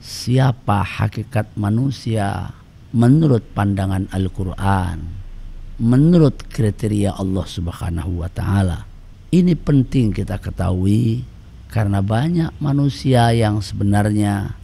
siapa hakikat manusia menurut pandangan Al-Quran, menurut kriteria Allah Subhanahu wa Ta'ala. Ini penting kita ketahui karena banyak manusia yang sebenarnya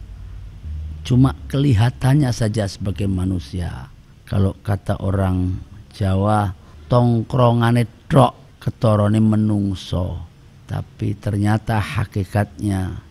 cuma kelihatannya saja sebagai manusia. Kalau kata orang Jawa, tongkrongane trok ketorone menungso tapi ternyata hakikatnya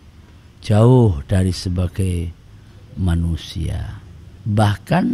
jauh dari sebagai manusia. Bahkan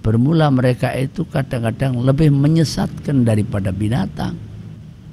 bermula mereka itu kadang-kadang lebih menyesatkan daripada binatang,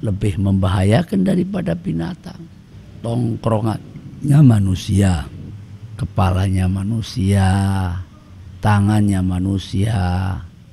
lebih membahayakan daripada binatang. Tongkrongannya manusia, kepalanya manusia, tangannya manusia,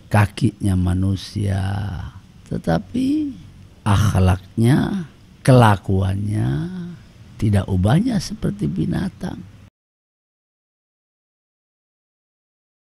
kakinya manusia, tetapi akhlaknya kelakuannya tidak ubahnya seperti binatang.